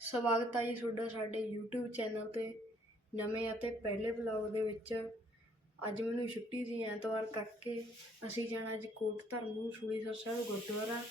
ਸਵਾਗਤ ਹੈ ਜੀ ਤੁਹਾਡਾ ਸਾਡੇ YouTube ਚੈਨਲ ਤੇ। ਨਵੇਂ ਅਤੇ ਪਹਿਲੇ ਵਲੌਗ ਦੇ ਵਿੱਚ। ਅੱਜ ਮੈਨੂੰ ਛੁੱਟੀ ਸੀ ਐਤਵਾਰ ਕਰਕੇ। ਅਸੀਂ ਜਾਣਾ ਅੱਜ ਕੋਟ ਧਰਮੂ ਸੂਲੀਸਰ ਸਾਹਿਬ ਗੁਰਦੁਆਰਾ।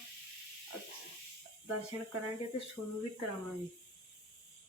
ਦਰਸ਼ਨ ਕਰਾਂਗੇ ਤੇ ਤੁਹਾਨੂੰ ਵੀ ਕਰਾਵਾਂਗੇ।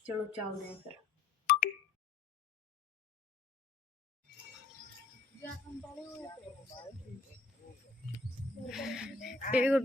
ਚਲੋ ਚੱਲਦੇ ਹਾਂ ਫਿਰ। ਇਹ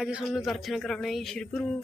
ਅੱਜ ਤੁਹਾਨੂੰ ਦਰਸ਼ਨ ਕਰਾਉਣੇ ਸ਼੍ਰੀ ਗੁਰੂ।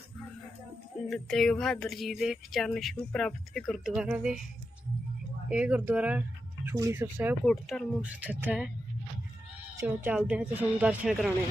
ਤੇਗ ਬਹਾਦਰ ਜੀ ਦੇ ਚਰਨ ਛੂਹ ਪ੍ਰਾਪਤ ਇਹ ਗੁਰਦੁਆਰਾ ਦੇ। ਇਹ ਗੁਰਦੁਆਰਾ ਸੂਲੀਸਰ ਸਾਹਿਬ ਕੋਟ ਧਰਮੂ ਸਥਿਤ ਹੈ। ਚਲੋ ਚੱਲਦੇ ਹਾਂ ਤੇ ਤੁਹਾਨੂੰ ਦਰਸ਼ਨ ਕਰਾਉਣੇ ਆ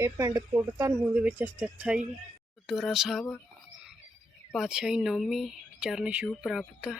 ਇਹ ਪਿੰਡ ਕੋਟ ਧਰਮੂ ਦੇ ਵਿੱਚ ਸਥਿਤ ਹੈ ਜੀ। ਗੁਰਦੁਆਰਾ ਸਾਹਿਬ, ਪਾਤਸ਼ਾਹੀ ਨੌਮੀ ਚਰਨ ਛੂਹ ਪ੍ਰਾਪਤ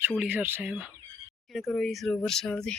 ਸੂਲੀਸਰ ਸਾਹਿਬ ਕਰੋ ਜੀ ਸਰੋਵਰ ਸਾਹਿਬ ਦੇ।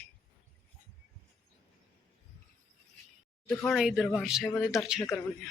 ਦਿਖਾਉਣਾ ਜੀ ਦਰਬਾਰ ਸਾਹਿਬ ਦੇ ਦਰਸ਼ਨ ਕਰਾਉਣੇ ਆ।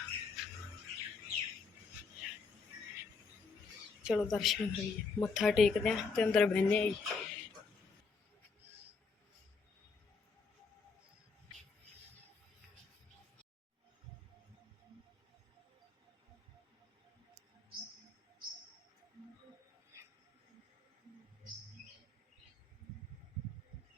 ਚਲੋ ਦਰਸ਼ਨ ਕਰੀਏ। ਮੱਥਾ ਟੇਕਦੇ ਆ ਤੇ ਅੰਦਰ ਬਹਿੰਦੇ ਆ ਜੀ।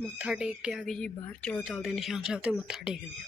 ਮੱਥਾ ਟੇਕ ਕੇ ਆ ਗਏ ਜੀ ਬਾਹਰ, ਚਲੋ ਚੱਲਦੇ ਨਿਸ਼ਾਨ ਸਾਹਿਬ ਤੇ ਮੱਥਾ ਟੇਕਦੇ ਆ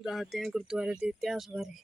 ਦੱਸਦੇ ਹਾਂ ਗੁਰਦੁਆਰੇ ਦੇ ਇਤਿਹਾਸ ਬਾਰੇ।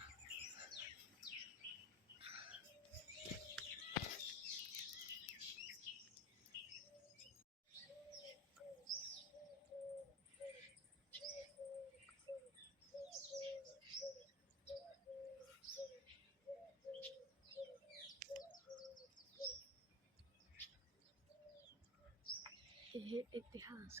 ਇਹ ਇਤਿਹਾਸ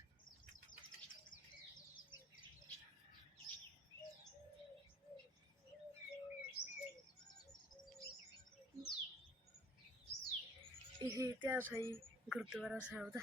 ਇਹ ਇਤਿਹਾਸ ਹੈ ਜੀ ਗੁਰਦੁਆਰਾ ਸਾਹਿਬ ਦਾ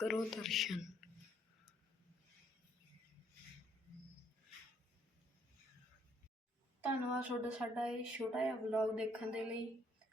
ਕਰੋ ਦਰਸ਼ਨ। ਧੰਨਵਾਦ ਤੁਹਾਡਾ, ਸਾਡਾ ਇਹ ਛੋਟਾ ਜਿਹਾ ਵਲੌਗ ਦੇਖਣ ਦੇ ਲਈ।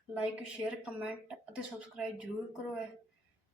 ਲਾਈਕ ਸ਼ੇਅਰ ਕਮੈਂਟ ਅਤੇ ਸਬਸਕ੍ਰਾਈਬ ਜ਼ਰੂਰ ਕਰੋ ਇਹ।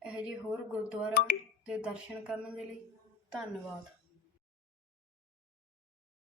ਇਹੋ ਜਿਹੇ ਹੋਰ ਗੁਰਦੁਆਰਾ ਦੇ ਦਰਸ਼ਨ ਕਰਨ ਦੇ ਲਈ ਧੰਨਵਾਦ।